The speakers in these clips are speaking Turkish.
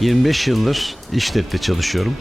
25 yıldır işletmede çalışıyorum.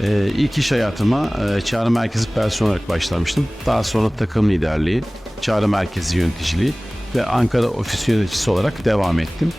Ee, ilk iş hayatıma e, çağrı merkezi personel olarak başlamıştım. Daha sonra takım liderliği, çağrı merkezi yöneticiliği ve Ankara ofis yöneticisi olarak devam ettim.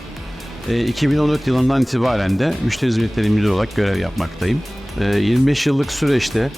Ee, 2014 yılından itibaren de müşteri hizmetleri müdürü olarak görev yapmaktayım. Ee, 25 yıllık süreçte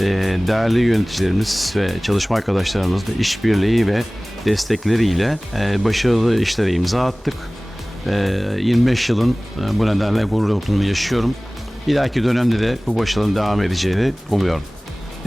e, değerli yöneticilerimiz ve çalışma arkadaşlarımızla işbirliği ve destekleriyle e, başarılı işlere imza attık. Ee, 25 yılın e, bu nedenle gurur mutluluğunu yaşıyorum. İleriki dönemde de bu başarının devam edeceğini umuyorum.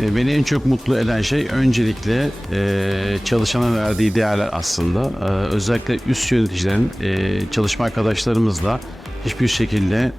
E, Beni en çok mutlu eden şey öncelikle e, çalışana verdiği değerler aslında. E, özellikle üst yöneticilerin e, çalışma arkadaşlarımızla hiçbir şekilde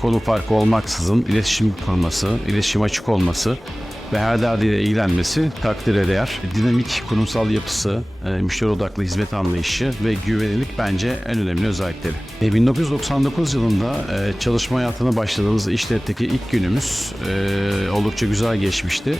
konu farkı olmaksızın iletişim kurması, iletişim açık olması ve her derdiyle ilgilenmesi takdire değer. Dinamik kurumsal yapısı, e, müşteri odaklı hizmet anlayışı ve güvenilik bence en önemli özellikleri. E, 1999 yılında e, çalışma hayatına başladığımız işletteki ilk günümüz e, oldukça güzel geçmişti.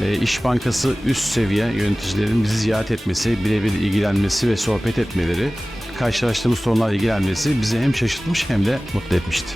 E, İş Bankası üst seviye yöneticilerin bizi ziyaret etmesi, birebir ilgilenmesi ve sohbet etmeleri, karşılaştığımız sorunlarla ilgilenmesi bizi hem şaşırtmış hem de mutlu etmişti.